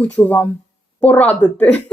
хочу вам порадити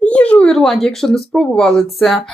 їжу в Ірландії, якщо не спробували, це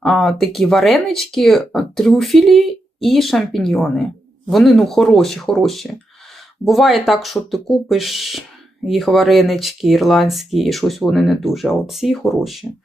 а, такі варенички, а, трюфелі і шампіньйони. Вони ну, хороші, хороші. Буває так, що ти купиш їх варенички ірландські, і щось вони не дуже, а от ці хороші.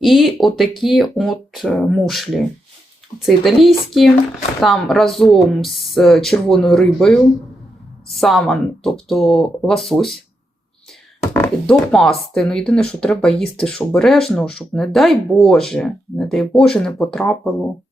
І отакі от е, мушлі. Це італійські, там разом з е, червоною рибою, саман, тобто лосось. До пасти. Ну, єдине, що треба їсти ж обережно, щоб, не дай Боже, не дай Боже, не потрапило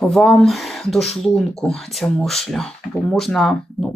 вам до шлунку ця мушля. Бо можна ну,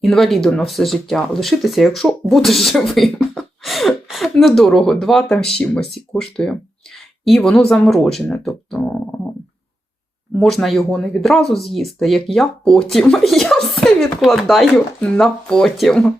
інвалідом на все життя лишитися, якщо будеш живим. Недорого, два там чимось коштує. І воно заморожене. Тобто можна його не відразу з'їсти, як я потім. Я все відкладаю на потім.